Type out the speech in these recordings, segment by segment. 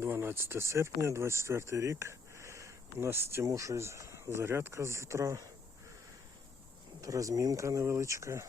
12 серпня, 24 рік. У нас з Тимошею зарядка з утра. Розмінка невеличка.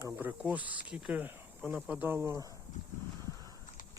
Абрикос скільки понападало.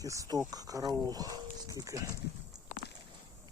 Кісток, караул, скільки.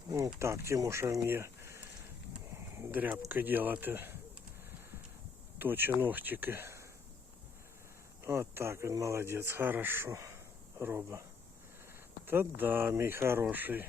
Ну так, Тимоша вміє дрябки делати. Точе ногтики. От так він молодець, хорошо робить. Та да, мій хороший.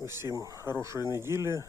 Усім хорошої неділі,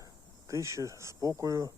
тиші, спокою.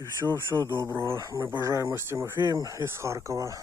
І всього всього доброго. Ми бажаємо з Тимофеєм із Харкова.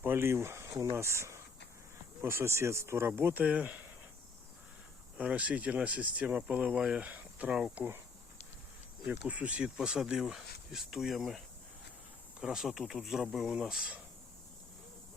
Полив у нас по соседству работает. Растительная система поливає травку, яку сусід посадив із туями. Красоту тут зробив у нас.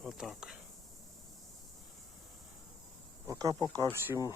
Отак. Пока-пока всім.